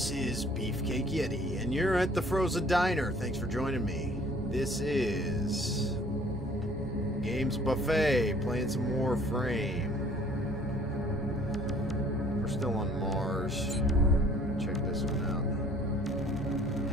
This is Beefcake Yeti, and you're at the Frozen Diner. Thanks for joining me. This is Games Buffet, playing some Warframe. We're still on Mars. Check this one out.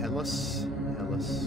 Hellas? Hellas.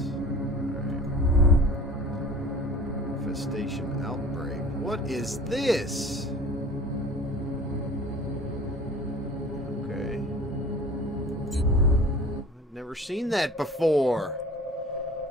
Alright. Infestation outbreak. What is this? Never seen that before.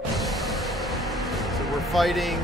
So we're fighting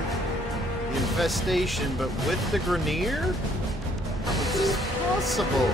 the infestation, but with the Grineer? How is this possible?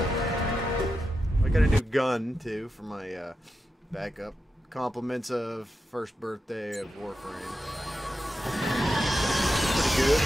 I got a new gun, too, for my uh, backup. Compliments of first birthday of Warframe. Pretty good.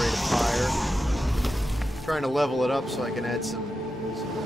Rate of fire. Trying to level it up so I can add some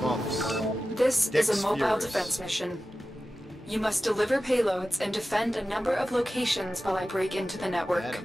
buffs. This Dex is a mobile defense mission. You must deliver payloads and defend a number of locations while I break into the network.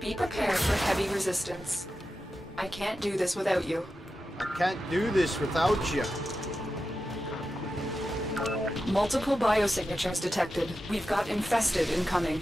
Be prepared for heavy resistance. I can't do this without you. I can't do this without you. Multiple biosignatures detected. We've got infested incoming.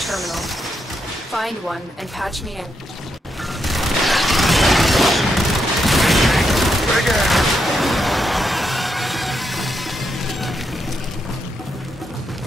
Terminal. Find one and patch me in.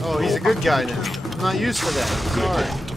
Oh, he's a good guy now. I'm not used to that. Sorry.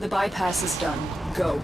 The bypass is done. Go.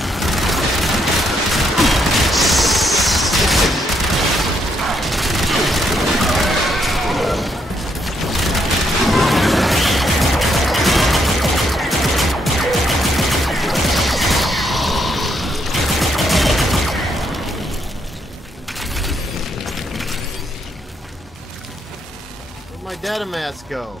Where'd my datamass go?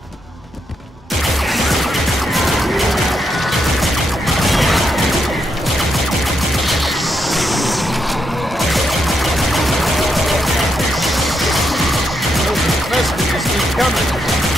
Those just keep coming.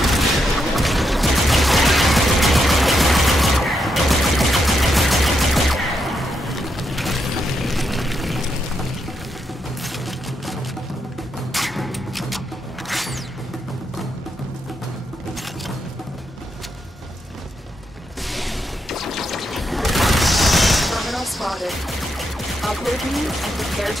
Oh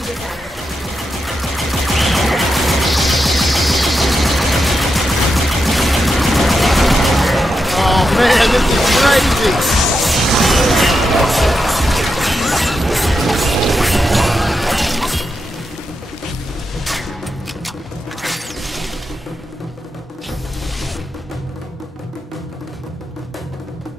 man, this is crazy!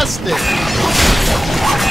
Fantastic!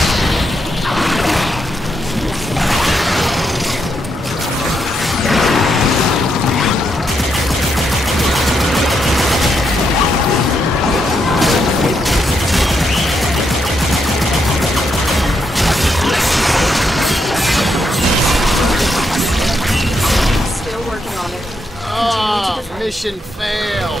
Mission failed.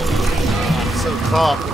So tough.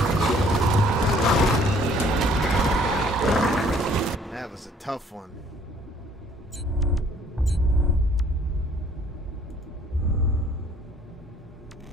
That was a tough one.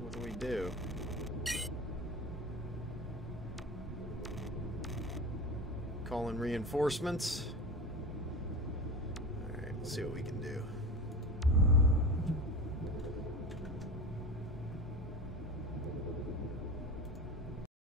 What do we do? Call in reinforcements. Alright, let's see what we can do.